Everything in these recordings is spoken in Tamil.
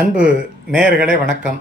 அன்பு நேயர்களே வணக்கம்.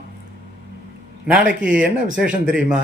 நாளைக்கு என்ன விசேஷம் தெரியுமா?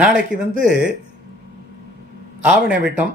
நாளைக்கு வந்து ஆவணி விட்டம்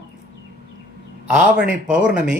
ஆவணி பௌர்ணமி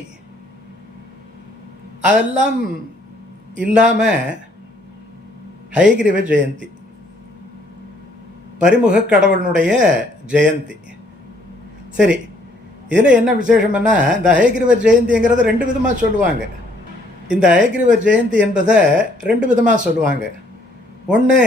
அதெல்லாம் இல்லாமல் ஹைகிரிவ ஜெயந்தி பரிமுக கடவுளனுடைய ஜெயந்தி. சரி இதில் என்ன விசேஷம்னா இந்த ஹயகிரிவர் ஜெயந்திங்கிறத ரெண்டு விதமாக சொல்லுவாங்க. இந்த ஹயகிரிவர் ஜெயந்தி என்பதை ரெண்டு விதமாக சொல்லுவாங்க. ஒன்று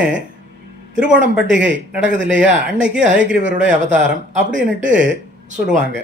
திருவோணம் பண்டிகை நடக்குது இல்லையா அன்னைக்கு ஹயகிரிவருடைய அவதாரம் அப்படின்னுட்டு சொல்லுவாங்க.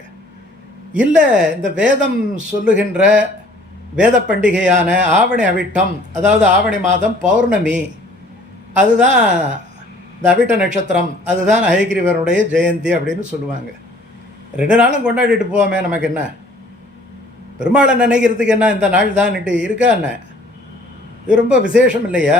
இல்லை இந்த வேதம் சொல்லுகின்ற வேத பண்டிகையான ஆவணி அவிட்டம் அதாவது ஆவணி மாதம் பௌர்ணமி அதுதான் இந்த அவிட்ட நட்சத்திரம் அதுதான் ஹயகிரிவருடைய ஜெயந்தி அப்படின்னு சொல்லுவாங்க. ரெண்டு நாளும் கொண்டாடிட்டு போவோமே நமக்கு என்ன? பெருமாளை நினைக்கிறதுக்கு என்ன இந்த நாள் தான்ட்டு இருக்கா என்ன? இது ரொம்ப விசேஷம் இல்லையா?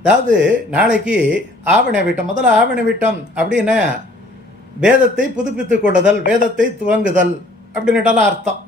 அதாவது நாளைக்கு ஆவணி விட்டம் முதல்ல ஆவணி விட்டம் அப்படின்னா வேதத்தை புதுப்பித்துக் கொள்ளுதல் வேதத்தை துவங்குதல் அப்படின்னுட்டாலும் அர்த்தம்.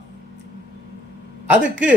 அதுக்கு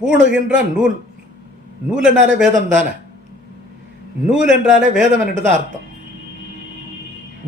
பூணுகின்ற நூல் நூல் என்றாலே வேதம் தானே? நூல் என்றாலே வேதம் என்று தான் அர்த்தம்.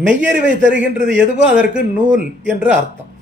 மெய்யறிவை தருகின்றது எதுவோ அதற்கு நூல் என்று அர்த்தம்.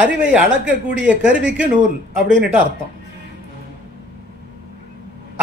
அறிவை அளக்கக்கூடிய கருவிக்கு நூல் அப்படின்னுட்டு அர்த்தம்.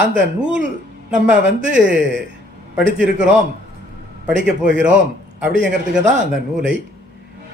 அந்த நூல் நம்ம வந்து படித்திருக்கிறோம் படிக்கப் போகிறோம் அப்படிங்கிறதுக்கு தான் அந்த நூலை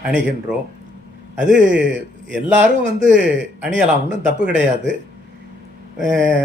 அணிகின்றோம். அது எல்லாரும் வந்து அணியலாம் ஒன்றும் தப்பு கிடையாது.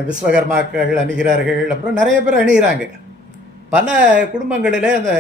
விஸ்வகர்மாக்கள் அணிகிறார்கள் அப்புறம் நிறைய பேர் அணிகிறாங்க பல குடும்பங்களிலே அந்த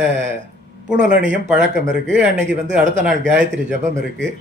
பூணூல் அணியும் பழக்கம் இருக்குது அன்றைக்கி வந்து அடுத்த நாள் காயத்ரி ஜபம் இருக்குது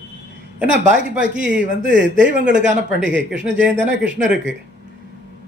ஏன்னா பாக்கி பாக்கி வந்து தெய்வங்களுக்கான பண்டிகை. கிருஷ்ண ஜெயந்தினா கிருஷ்ணருக்கு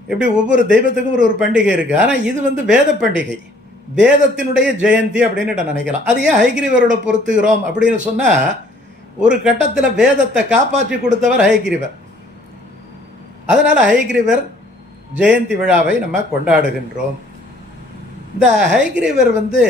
எப்படி ஒவ்வொரு தெய்வத்துக்கும் ஒரு ஒரு பண்டிகை இருக்குது ஆனால் இது வந்து வேத பண்டிகை. வேதத்தினுடைய ஜெயந்தி அப்படின்னு நான் நினைக்கலாம். அது ஏன் ஹைகிரிவரோட பொறுத்துகிறோம் அப்படின்னு சொன்னால் ஒரு கட்டத்தில் வேதத்தை காப்பாற்றி கொடுத்தவர் ஹைகிரிவர். அதனால் ஹைகிரிவர் ஜெயந்தி விழாவை நம்ம கொண்டாடுகின்றோம். இந்த ஹைகிரிவர் வந்து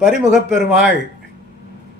பரிமுகப் பெருமாள்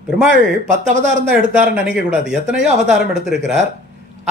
பெருமாள் பத்து அவதாரம் தான் எடுத்தாருன்னு நினைக்கக்கூடாது எத்தனையோ அவதாரம் எடுத்திருக்கிறார்.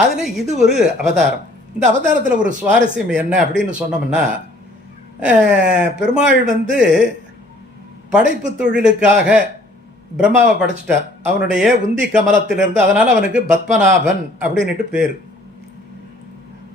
அதில் இது ஒரு அவதாரம். இந்த அவதாரத்தில் ஒரு சுவாரஸ்யம் என்ன அப்படின்னு சொன்னோம்னா பெருமாள் வந்து படைப்பு தொழிலுக்காக பிரம்மாவை படைச்சிட்டார். அவனுடைய உந்தி கமலத்திலிருந்து அதனால் அவனுக்கு பத்மநாபன் அப்படின்ட்டு பேர்.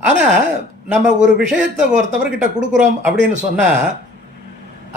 ஆனால் நம்ம ஒரு விஷயத்தை ஒருத்தவர்கிட்ட கொடுக்குறோம் அப்படின்னு சொன்னால்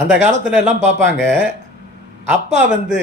அந்த காலத்துல எல்லாம் பார்ப்பாங்க. அப்பா வந்து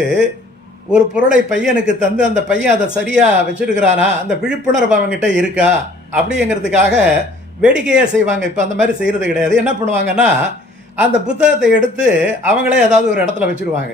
ஒரு பொருளை பையனுக்கு தந்து அந்த பையன் அதை சரியாக வச்சுருக்கிறானா? அந்த விழிப்புணர்வு அவங்ககிட்ட இருக்கா? அப்படிங்கிறதுக்காக வேடிக்கையே செய்வாங்க. இப்போ அந்த மாதிரி செய்கிறது கிடையாது. என்ன பண்ணுவாங்கன்னா அந்த புத்தகத்தை எடுத்து அவங்களே ஏதாவது ஒரு இடத்துல வச்சுருவாங்க.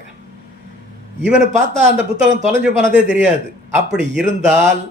இவனை பார்த்தா அந்த புத்தகம் தொலைஞ்சு போனதே தெரியாது. அப்படி இருந்தால்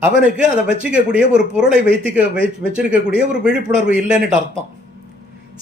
அவனுக்கு அதை வச்சுக்கக்கூடிய ஒரு பொருளை வைத்துக்க வச்சிருக்கக்கூடிய ஒரு விழிப்புணர்வு இல்லைன்னுட்டு அர்த்தம்.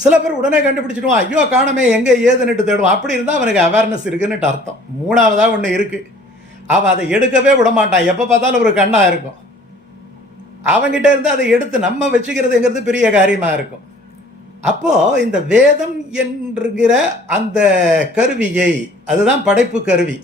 சில பேர் உடனே கண்டுபிடிச்சிடுவான் ஐயோ காணமே எங்கே ஏதுன்னுட்டு தேடுவான். அப்படி இருந்தால் அவனுக்கு அவேர்னஸ் இருக்குன்னுட்டு அர்த்தம். மூணாவதாக ஒன்று இருக்குது அவன் அதை எடுக்கவே விட மாட்டான். எப்போ பார்த்தாலும் ஒரு கண்ணாக இருக்கும். அவன்கிட்ட இருந்து அதை எடுத்து நம்ம வச்சுக்கிறதுங்கிறது பெரிய காரியமாக இருக்கும். அப்போது இந்த வேதம் என்கிற அந்த கருவியை அதுதான் படைப்பு கருவி.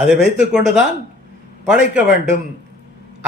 அதை வைத்துக்கொண்டு தான் படைக்க வேண்டும்.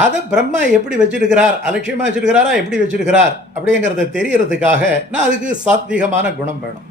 அதை பிரம்மா எப்படி வச்சிருக்கிறார்? அலட்சியமாக வச்சிருக்கிறாரா? எப்படி வச்சிருக்கிறார்? அப்படிங்கிறத தெரியறதுக்காக நான் அதுக்கு சாத்வீகமான குணம் வேணும்.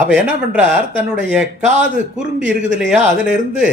அப்போ என்ன பண்ணுறார் தன்னுடைய காது குறும்பி இருக்குது இல்லையா? அதிலிருந்து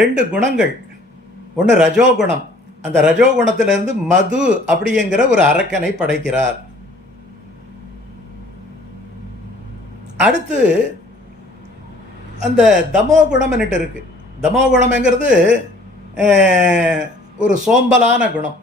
ரெண்டு குணங்கள். ஒன்று ரஜோகுணம். அந்த ரஜோகுணத்திலிருந்து மது அப்படிங்கிற ஒரு அரக்கனை படைக்கிறார். அடுத்து அந்த தமோ குணம்னுட்டு இருக்குது தமோ குணம்ங்கிறது ஒரு சோம்பலான குணம்.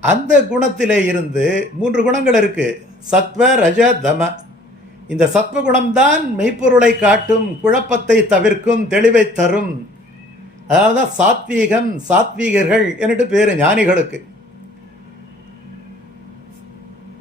அந்த குணத்திலே இருந்து மூன்று குணங்கள் இருக்குது சத்வ ரஜ தம. இந்த சத்வ குணம்தான் மெய்ப்பொருளை காட்டும் குழப்பத்தை தவிர்க்கும் தெளிவை தரும். அதனால தான் சாத்வீகம் சாத்வீகர்கள் என்னட்டு பேர் ஞானிகளுக்கு.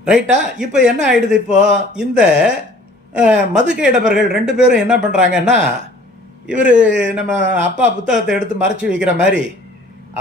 ரைட்டா? இப்போ என்ன ஆயிடுது இப்போ? இந்த அஹ், ரெண்டு பேரும் என்ன பண்ணுறாங்கன்னா இவர் நம்ம அப்பா புத்தகத்தை எடுத்து மறைச்சி வைக்கிற மாதிரி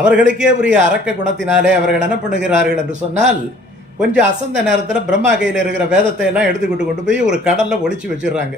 அவர்களுக்கே உரிய அரக்க குணத்தினாலே அவர்கள் என்ன பண்ணுகிறார்கள் என்று சொன்னால் கொஞ்சம் அசந்த நேரத்தில் பிரம்மா கையில் இருக்கிற வேதத்தை எல்லாம் எடுத்துக்கிட்டு கொண்டு போய் ஒரு கடலில் ஒழிச்சு வச்சிடுறாங்க.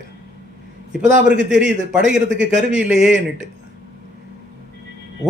இப்போ தான் அவருக்கு தெரியுது படைக்கிறதுக்கு கருவி இல்லையேன்னுட்டு.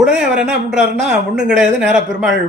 உடனே அவர் என்ன பண்ணுறாருன்னா ஒன்றும் கிடையாது நேராக பெருமாள்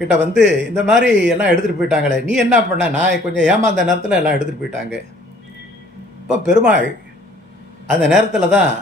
கிட்ட வந்து இந்த மாதிரி எல்லாம் எடுத்துகிட்டு போயிட்டாங்களே நீ என்ன பண்ண? நான் கொஞ்சம் ஏமாந்த நேரத்தில் எல்லாம் எடுத்துகிட்டு போயிட்டாங்க. இப்போ பெருமாள் அந்த நேரத்தில் தான்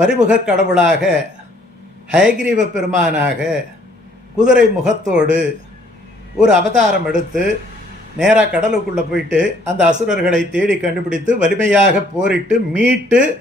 பரிமுகக் கடவுளாக ஹயகிரீவ பெருமானாக குதிரை முகத்தோடு ஒரு அவதாரம் எடுத்து நேராக கடலுக்குள்ளே போயிட்டு அந்த அசுரர்களை தேடி கண்டுபிடித்து வலிமையாக போரிட்டு மீட்டு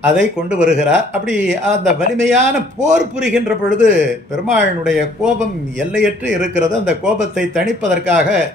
அதை கொண்டு வருகிறார். அப்படி அந்த வலிமையான போர் புரிகின்ற பொழுது பெருமாளினுடைய கோபம் எல்லையற்று இருக்கிறது. அந்த கோபத்தை தணிப்பதற்காக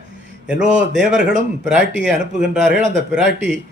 எல்லோ தேவர்களும் பிராட்டியை அனுப்புகின்றார்கள். அந்த பிராட்டி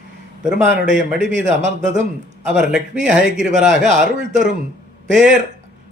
பெருமானுடைய மடி மீது அமர்ந்ததும் அவர் லக்ஷ்மி ஹயகிரிவராக அருள் தரும் பேர்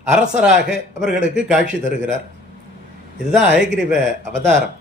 அரசராக அவர்களுக்கு காட்சி தருகிறார். இதுதான் ஹயகிரிவ அவதாரம்.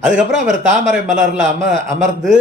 அதுக்கப்புறம் அவர் தாமரை மலரில் அம அமர்ந்து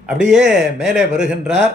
அப்படியே மேலே வருகின்றார்.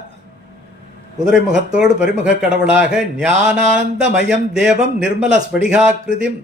குதிரை முகத்தோடு பரிமுக கடவுளாக ஞானானந்த மயம் தேவம் நிர்மல ஸ்படிகாக்கிருதிம்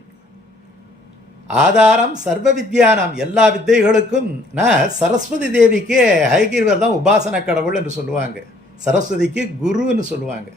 ஆதாரம் சர்வ வித்யானம் எல்லா வித்தைகளுக்கும் நான் சரஸ்வதி தேவிக்கு ஹைகிரிவர் தான் உபாசன கடவுள் என்று சொல்லுவாங்க. சரஸ்வதிக்கு குருன்னு சொல்லுவாங்க.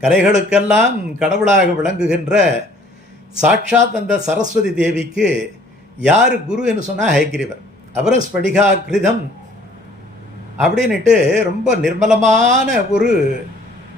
கலைகளுக்கெல்லாம் கடவுளாக விளங்குகின்ற சாட்சாத் அந்த சரஸ்வதி தேவிக்கு யார் குரு என்று சொன்னால் ஹைகிரிவர் அவரும் ஸ்படிகாக்கிருதம் அப்படின்னுட்டு ரொம்ப நிர்மலமான ஒரு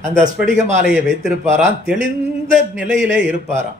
அந்த ஸ்படிக மாலையை வைத்திருப்பாராம் தெளிந்த நிலையிலே இருப்பாராம்.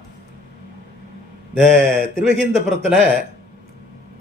இந்த திருவகிந்தபுரத்தில்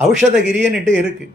ஔஷதகிரின்னுட்டு இருக்குது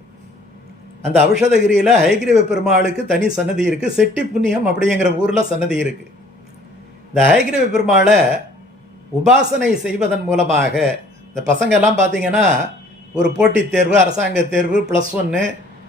அந்த ஔஷதகிரியில் ஹைகிரிவ பெருமாளுக்கு தனி சன்னதி இருக்குது செட்டி புண்ணியம் அப்படிங்கிற ஊரில் சன்னதி இருக்குது இந்த ஹைகிரிவ பெருமாளை உபாசனை செய்வதன் மூலமாக இந்த பசங்கள்லாம் பார்த்தீங்கன்னா ஒரு போட்டித் தேர்வு அரசாங்க தேர்வு ப்ளஸ் ஒன்று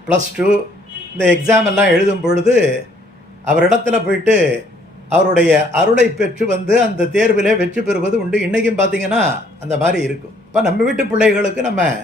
ப்ளஸ் டூ இந்த எக்ஸாம் எல்லாம் எழுதும் பொழுது அவரிடத்துல போயிட்டு அவருடைய அருளை பெற்று வந்து அந்த தேர்வில் வெற்றி பெறுவது உண்டு. இன்றைக்கும் பார்த்தீங்கன்னா அந்த மாதிரி இருக்கும். இப்போ நம்ம வீட்டு பிள்ளைகளுக்கு நம்ம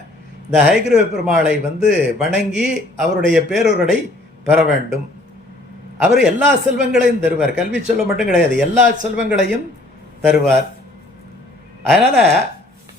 இந்த ஹைகிரவ பெருமாளை வந்து வணங்கி அவருடைய பேரொருளை பெற வேண்டும். அவர் எல்லா செல்வங்களையும் தருவார். கல்வி செல்வம் மட்டும் கிடையாது. எல்லா செல்வங்களையும் தருவார். அதனால்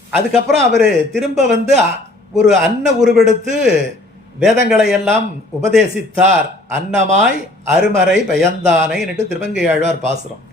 அதுக்கப்புறம் அவர் திரும்ப வந்து அ- ஒரு அன்ன உருவெடுத்து வேதங்களை எல்லாம் உபதேசித்தார். அன்னமாய் அருமறை பயந்தானைன்னுட்டு திருவங்கை ஆழ்வார் பாசுரம்.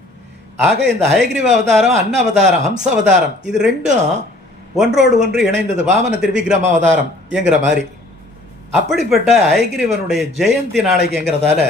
ஆக இந்த ஹயக்ரீவ அவதாரம் அன்ன அவதாரம் ஹம்ச அவதாரம் இது ரெண்டும் ஒன்றோடு ஒன்று இணைந்தது. வாமன திருவிக்ரம அவதாரம் என்கிற மாதிரி. அப்படிப்பட்ட ஹயக்ரீவனுடைய ஜெயந்தி நாளைக்குங்கிறதால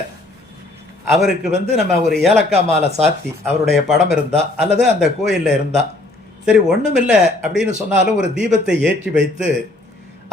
அவருக்கு வந்து நம்ம ஒரு ஏலக்காய் மாலை சாத்தி அவருடைய படம் இருந்தால் அல்லது அந்த கோயிலில் இருந்தால் சரி ஒன்றுமில்லை அப்படின்னு சொன்னாலும் ஒரு தீபத்தை ஏற்றி வைத்து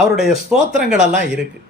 அவருடைய ஸ்தோத்திரங்களெல்லாம் இருக்குது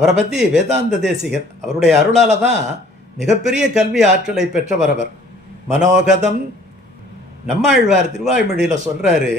அவரை பற்றி வேதாந்த தேசிகர் அவருடைய அருளால் தான் மிகப்பெரிய கல்வி ஆற்றலை பெற்றவர் அவர். மனோகதம் நம்மாழ்வார் திருவாய்மொழியில் சொல்கிறாரு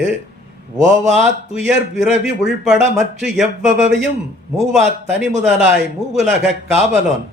ஓவா துயர் பிறவி உள்பட மற்ற எவ்வவையும் மூவா தனி முதலாய் மூவுலக காவலோன்.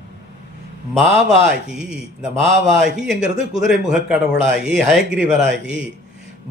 மாவாகி இந்த மாவாகி எங்கிறது குதிரை குதிரைமுக கடவுளாகி ஹயக்ரீவராகி.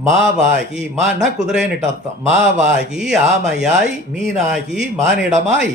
மாவாகி மானா குதிரைன்னுட்டு அர்த்தம். மாவாகி ஆமையாய் மீனாகி மானிடமாய்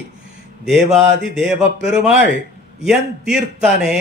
தேவாதி தேவப்பெருமாள் என் தீர்த்தனே.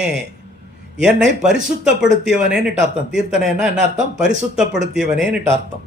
என்னை பரிசுத்தப்படுத்தியவனேன்னுட்டு அர்த்தம். தீர்த்தனேன்னா என்ன அர்த்தம்? பரிசுத்தப்படுத்தியவனேன்னுட்டு அர்த்தம்.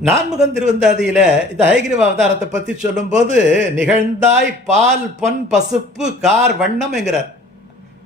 நான்முகன் திருவந்தாதியில் இந்த ஹயகிரிவ அவதாரத்தை பற்றி சொல்லும்போது நிகழ்ந்தாய் பால் பொன் பசுப்பு கார் வண்ணம் என்கிறார்.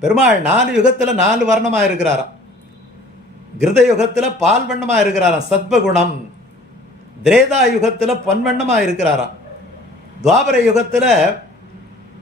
பெருமாள் நாலு யுகத்தில் நாலு வர்ணமாக இருக்கிறாராம். கிருத யுகத்தில் பால் வண்ணமாக இருக்கிறாராம். சத்வகுணம். திரேதா யுகத்தில் பொன் வண்ணமாக இருக்கிறாராம். துவாபர யுகத்தில்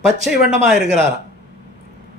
பச்சை வண்ணமாக இருக்கிறாராம்.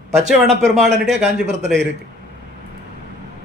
பச்சை வண்ண பெருமாளன்னுட்டே காஞ்சிபுரத்தில் இருக்கு.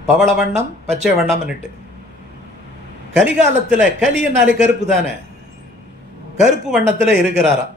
பவள வண்ணம் பச்சை வண்ணம்னுட்டு. கலிகாலத்தில் கலியனாலே கருப்பு தானே? கருப்பு வண்ணத்தில் இருக்கிறாராம்.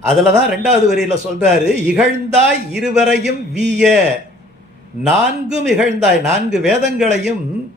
அதில் தான் ரெண்டாவது வரியில் சொல்கிறாரு இகழ்ந்தாய் இருவரையும் வீய. நான்கும் இகழ்ந்தாய் நான்கு வேதங்களையும்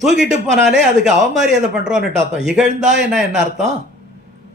தூக்கிட்டு போனாலே அதுக்கு அவமரியாதை பண்ணுறோன்னுட்டு அர்த்தம். இகழ்ந்தாய் என்ன என்ன அர்த்தம்?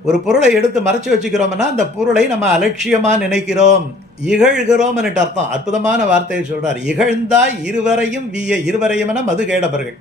ஒரு பொருளை எடுத்து மறைச்சி வச்சுக்கிறோம்னா அந்த பொருளை நம்ம அலட்சியமாக நினைக்கிறோம். இகழ்கிறோம்னுட்டு அர்த்தம். அற்புதமான வார்த்தையை சொல்கிறார் இகழ்ந்தாய் இருவரையும் வீய இருவரையும் என மது கேடவர்கள்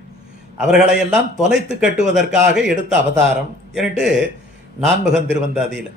அவர்களையெல்லாம் தொலைத்து கட்டுவதற்காக எடுத்த அவதாரம். என்னட்டு நான்முகன் திருவந்தாதியில்.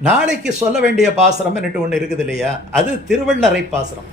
நாளைக்கு சொல்ல வேண்டிய பாசுரம் என்னட்டு ஒன்று இருக்குது இல்லையா? அது திருவள்ளரை பாசுரம்.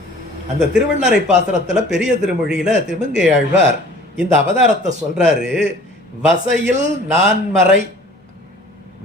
அந்த திருவள்ளரை பாசுரத்தில் பெரிய திருமொழியில் திருமங்கை ஆழ்வார் இந்த அவதாரத்தை சொல்கிறாரு வசையில் நான்மறை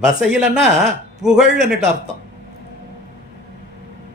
வசையிலன்னா புகழ்ன்னுட்டு அர்த்தம்.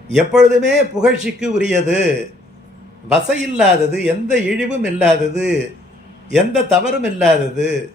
எப்பொழுதுமே புகழ்ச்சிக்கு உரியது. வசை இல்லாதது எந்த இழிவும் இல்லாதது எந்த தவறும் இல்லாதது.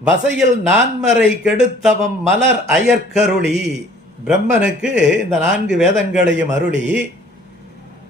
வசையில் நான்மறை கெடுத்தவம் மலர் அயற்கருளி. பிரம்மனுக்கு இந்த நான்கு வேதங்களையும் அருளி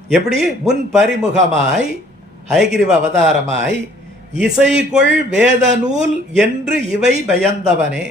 எப்படி? முன் பரிமுகமாய் ஹயகிரிவ அவதாரமாய் இசைகொள் வேதநூல் என்று இவை பயந்தவனே.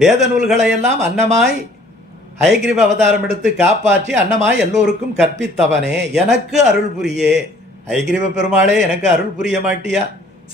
வேத நூல்களையெல்லாம் அன்னமாய் ஹயகிரிவ அவதாரம் எடுத்து காப்பாற்றி அன்னமாய் எல்லோருக்கும் கற்பித்தவனே எனக்கு அருள் புரியே. ஹயகிரிவ பெருமாளே எனக்கு அருள் புரிய மாட்டியா?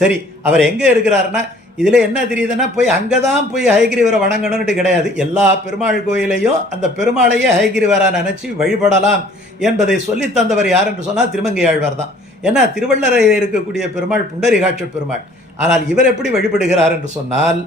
சரி அவர் எங்கே இருக்கிறாருன்னா இதில் என்ன தெரியுதுன்னா போய் அங்கே தான் போய் ஹயகிரிவரை வணங்கணும்னு கிடையாது. எல்லா பெருமாள் கோயிலையும் அந்த பெருமாளையே ஹயகிரிவராக நினச்சி வழிபடலாம் என்பதை சொல்லி தந்தவர் யார் என்று சொன்னால் திருமங்கை ஆழ்வார் தான். ஏன்னா திருவள்ளரையில் இருக்கக்கூடிய பெருமாள் புண்டரிகாட்ச பெருமாள். ஆனால் இவர் எப்படி வழிபடுகிறார் என்று சொன்னால்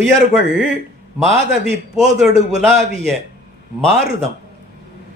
உயர்கொள் மாதவி போதொடு உலாவிய மாருதம்.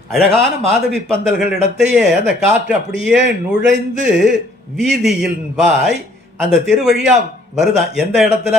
அழகான மாதவி பந்தல்கள் இடத்தையே அந்த காற்று அப்படியே நுழைந்து வீதியின் வாய் அந்த திருவழியாக வருதான் எந்த இடத்துல?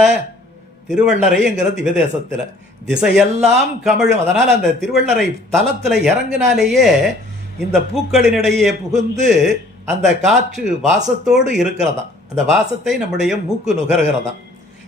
திருவள்ளரைங்கிறது திவதேசத்தில். திசையெல்லாம் கமழும். அதனால் அந்த திருவள்ளரை தலத்தில் இறங்கினாலேயே இந்த பூக்களினிடையே புகுந்து அந்த காற்று வாசத்தோடு இருக்கிறதாம். அந்த வாசத்தை நம்முடைய மூக்கு நுகர்கிறதாம்.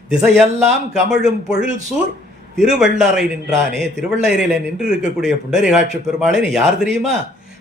திசையெல்லாம் கமழும் பொழில் சூர் திருவள்ளறை நின்றானே திருவள்ளரையில் நின்று இருக்கக்கூடிய புண்டரிகாட்சி பெருமாளே நீ யார் தெரியுமா?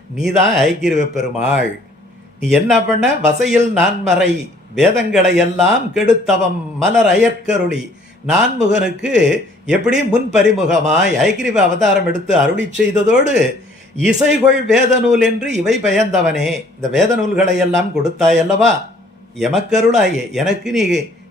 நீதான் ஐக்கிருவ பெருமாள். நீ என்ன பண்ண? வசையில் நான்மறை வேதங்களை எல்லாம் கெடுத்தவம் மலர் அயற்கருளி. நான்முகனுக்கு எப்படி முன் பரிமுகமாய் ஐக்கிரிவ அவதாரம் எடுத்து அருளி செய்ததோடு இசைகொள் வேத நூல் என்று இவை பயந்தவனே இந்த வேத நூல்களை எல்லாம் கொடுத்தாயல்லவா எமக்கருளாயே எனக்கு நீ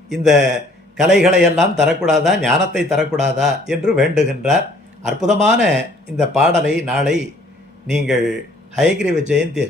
இந்த கலைகளை எல்லாம் தரக்கூடாதா? ஞானத்தை தரக்கூடாதா? என்று வேண்டுகின்றார். அற்புதமான இந்த பாடலை நாளை நீங்கள் ஹயக்ரீவ ஜெயந்தி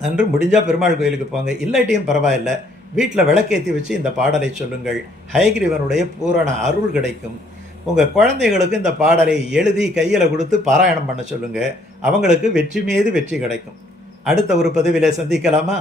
அன்று முடிஞ்சால் பெருமாள் கோயிலுக்கு போங்க. இல்லாட்டியும் பரவாயில்ல. வீட்டில் விளக்கேற்றி வச்சு இந்த பாடலை சொல்லுங்கள். ஹயக்ரீவனுடைய பூரண அருள் கிடைக்கும். உங்கள் குழந்தைகளுக்கு இந்த பாடலை எழுதி கையில் கொடுத்து பாராயணம் பண்ண சொல்லுங்கள் அவங்களுக்கு வெற்றி மீது வெற்றி கிடைக்கும். அடுத்த ஒரு பதிவிலே சந்திக்கலாமா?